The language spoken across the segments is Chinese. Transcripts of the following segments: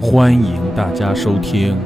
欢迎大家收听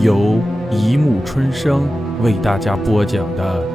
由一木春生为大家播讲的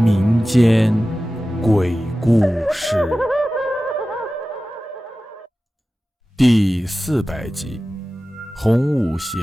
民间鬼故事第四百集《红舞鞋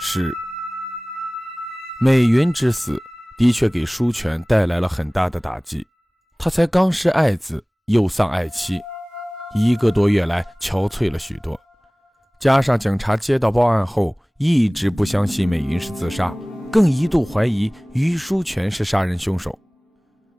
是美云之死，的确给舒全带来了很大的打击。他才刚失爱子，又丧爱妻，一个多月来憔悴了许多。加上警察接到报案后，一直不相信美云是自杀，更一度怀疑于书全是杀人凶手。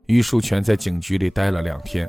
于书全在警局里待了两天，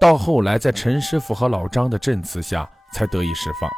到后来在陈师傅和老张的证词下才得以释放。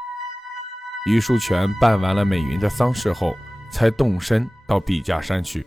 于书全办完了美云的丧事后，才动身到笔架山去。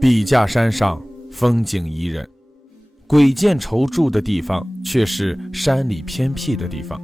笔架山上风景宜人。鬼见愁住的地方却是山里偏僻的地方，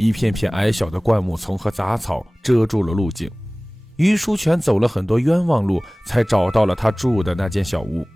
一片片矮小的灌木丛和杂草遮住了路径。于书全走了很多冤枉路，才找到了他住的那间小屋。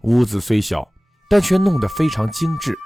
屋子虽小，但却弄得非常精致，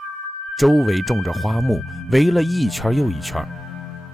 周围种着花木，围了一圈又一圈。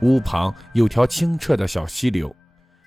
屋旁有条清澈的小溪流，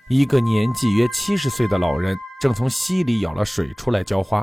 一个年纪约七十岁的老人正从溪里舀了水出来浇花。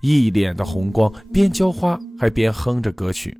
一脸的红光，边浇花还边哼着歌曲。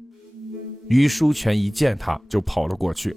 于书全一见他就跑了过去，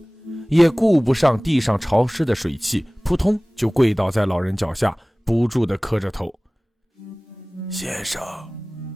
也顾不上地上潮湿的水汽，扑通就跪倒在老人脚下，不住地磕着头：“先生，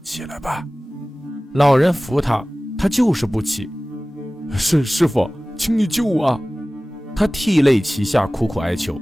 起来吧。”老人扶他，他就是不起。“是师傅，请你救我！”他涕泪齐下，苦苦哀求。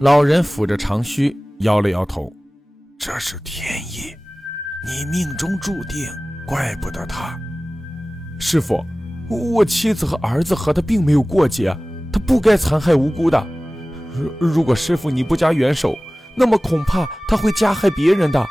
老人抚着长须，摇了摇头：“这是天意。”你命中注定，怪不得他。师傅，我妻子和儿子和他并没有过节，他不该残害无辜的。如如果师傅你不加援手，那么恐怕他会加害别人的。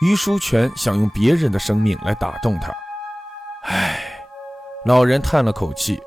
于书全想用别人的生命来打动他。唉，老人叹了口气，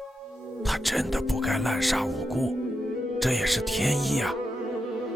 他真的不该滥杀无辜，这也是天意啊。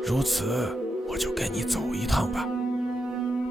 如此，我就跟你走一趟吧。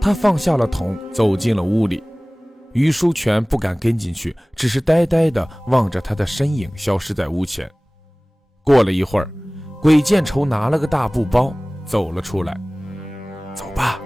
他放下了桶，走进了屋里。于书全不敢跟进去，只是呆呆地望着他的身影消失在屋前。过了一会儿，鬼见愁拿了个大布包走了出来。走吧，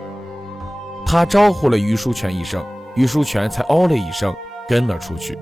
他招呼了于书全一声，于书全才哦了一声，跟了出去。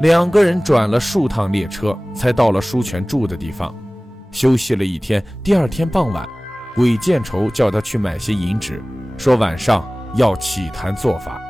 两个人转了数趟列车，才到了书全住的地方，休息了一天。第二天傍晚，鬼见愁叫他去买些银纸。说晚上要起坛做法，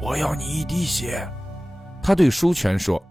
我要你一滴血。他对舒权说。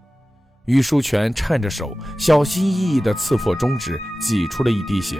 于书全颤着手，小心翼翼地刺破中指，挤出了一滴血。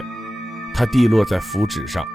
他滴落在符纸上，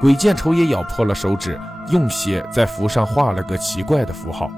鬼见愁也咬破了手指，用血在符上画了个奇怪的符号。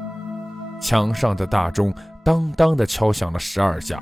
墙上的大钟当当地敲响了十二下。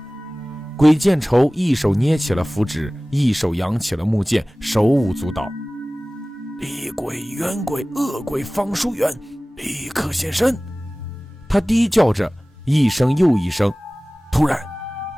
鬼见愁一手捏起了符纸，一手扬起了木剑，手舞足蹈。厉鬼、冤鬼、恶鬼方书远，立刻现身！他低叫着一声又一声。突然，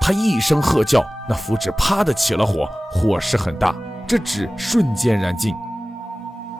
他一声喝叫，那符纸啪的起了火，火势很大，这纸瞬间燃尽。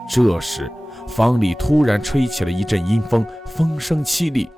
这时，房里突然吹起了一阵阴风，风声凄厉，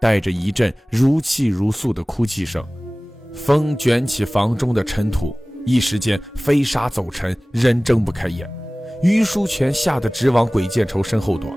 带着一阵如泣如诉的哭泣声。风卷起房中的尘土，一时间飞沙走尘，人睁不开眼。于书全吓得直往鬼见愁身后躲，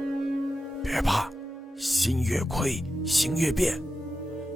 别怕，心越亏，心越变。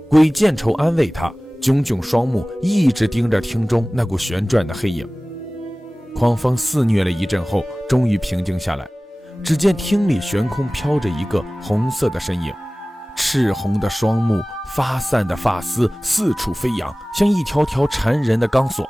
鬼见愁安慰他，炯炯双目一直盯着厅中那股旋转的黑影。狂风肆虐了一阵后，终于平静下来。只见厅里悬空飘着一个红色的身影，赤红的双目，发散的发丝四处飞扬，像一条条缠人的钢索。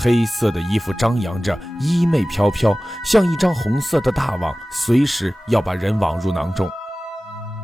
黑色的衣服张扬着，衣袂飘飘，像一张红色的大网，随时要把人网入囊中。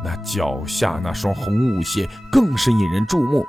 那脚下那双红舞鞋更是引人注目，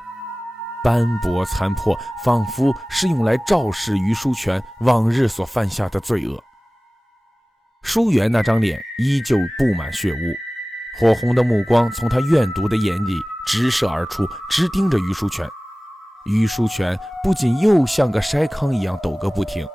斑驳残破，仿佛是用来昭示于书全往日所犯下的罪恶。书媛那张脸依旧布满血污，火红的目光从他怨毒的眼里直射而出，直盯着于书全。于书全不仅又像个筛糠一样抖个不停，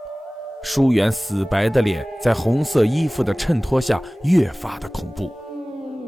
舒媛死白的脸在红色衣服的衬托下越发的恐怖，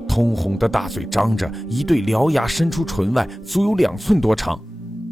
通红的大嘴张着，一对獠牙伸出唇外，足有两寸多长，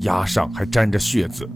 牙上还沾着血渍。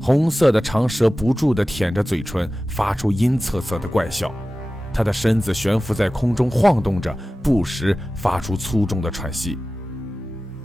红色的长舌不住地舔着嘴唇，发出阴恻恻的怪笑。他的身子悬浮在空中晃动着，不时发出粗重的喘息。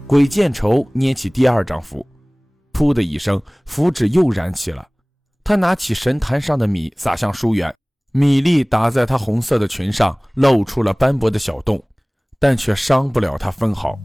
鬼见愁捏起第二张符，噗的一声，符纸又燃起了。他拿起神坛上的米撒向舒远，米粒打在他红色的裙上，露出了斑驳的小洞，但却伤不了他分毫。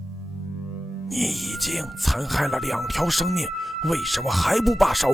你已经残害了两条生命，为什么还不罢手？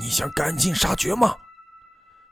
你想赶尽杀绝吗？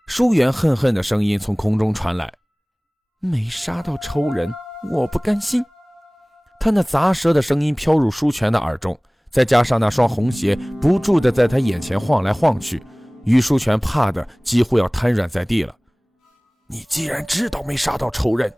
舒远恨恨的声音从空中传来：“没杀到仇人，我不甘心。”他那砸舌的声音飘入舒全的耳中，再加上那双红鞋不住的在他眼前晃来晃去。于书全怕的几乎要瘫软在地了。你既然知道没杀到仇人，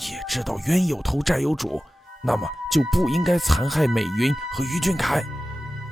也知道冤有头债有主，那么就不应该残害美云和于俊凯。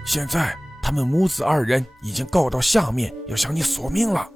现在他们母子二人已经告到下面，要向你索命了。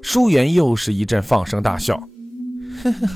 舒媛又是一阵放声大笑，呵呵，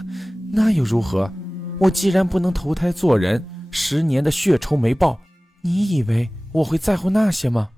那又如何？我既然不能投胎做人，十年的血仇没报，你以为我会在乎那些吗？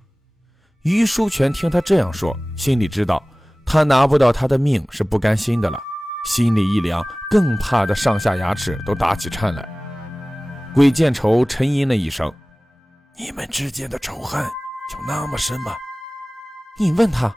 于书全听他这样说，心里知道他拿不到他的命是不甘心的了，心里一凉，更怕的上下牙齿都打起颤来。鬼见愁沉吟了一声：“你们之间的仇恨就那么深吗？你问他，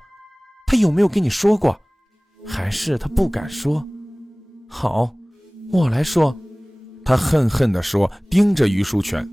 他有没有跟你说过？还是他不敢说？好，我来说。”他恨恨地说，盯着于书全，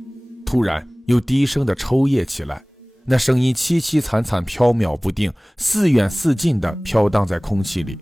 突然又低声地抽噎起来。那声音凄凄惨惨，飘渺不定，似远似近的飘荡在空气里。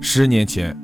十年前，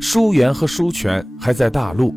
舒元和舒全还在大陆，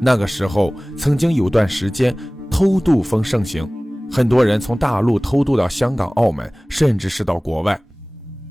那个时候曾经有段时间偷渡风盛行，很多人从大陆偷渡到香港、澳门，甚至是到国外。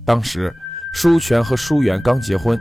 当时，舒全和舒元刚结婚，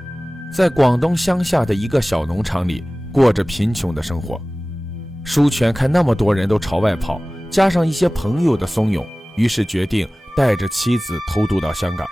在广东乡下的一个小农场里过着贫穷的生活。舒全看那么多人都朝外跑。加上一些朋友的怂恿，于是决定带着妻子偷渡到香港。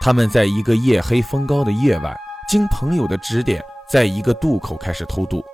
他们在一个夜黑风高的夜晚，经朋友的指点，在一个渡口开始偷渡。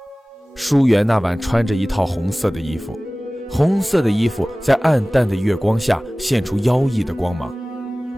舒元那晚穿着一套红色的衣服，红色的衣服在暗淡的月光下现出妖异的光芒。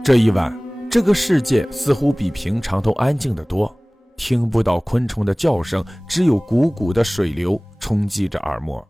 这一晚，这个世界似乎比平常都安静得多，听不到昆虫的叫声，只有汩汩的水流冲击着耳膜，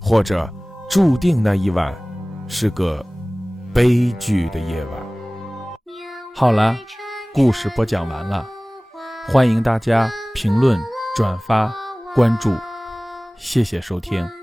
或者。注定那一晚是个悲剧的夜晚。好了，故事播讲完了，欢迎大家评论、转发、关注，谢谢收听。